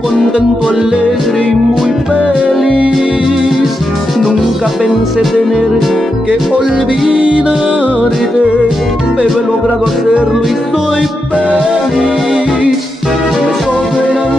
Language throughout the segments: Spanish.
contento, alegre y muy feliz. Nunca pensé tener que olvidarte, pero he logrado hacerlo y soy feliz. Me sobran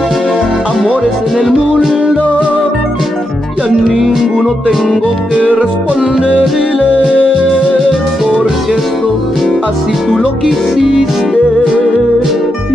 amores en el mundo y a ninguno tengo que responderle, porque esto así tú lo quisiste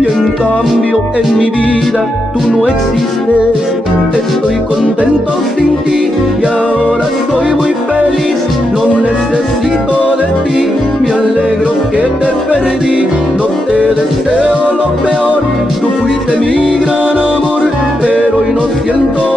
en cambio en mi vida tú no existes. Estoy contento sin ti y ahora soy muy feliz. No necesito de ti, me alegro que te perdí. No te deseo lo peor, tú fuiste mi gran amor, pero hoy no siento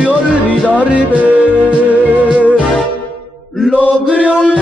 logré olvidarte, logré.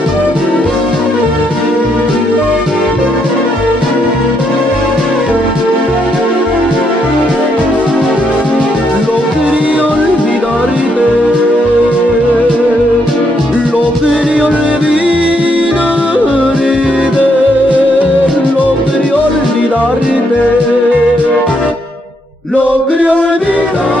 Logré olvidar.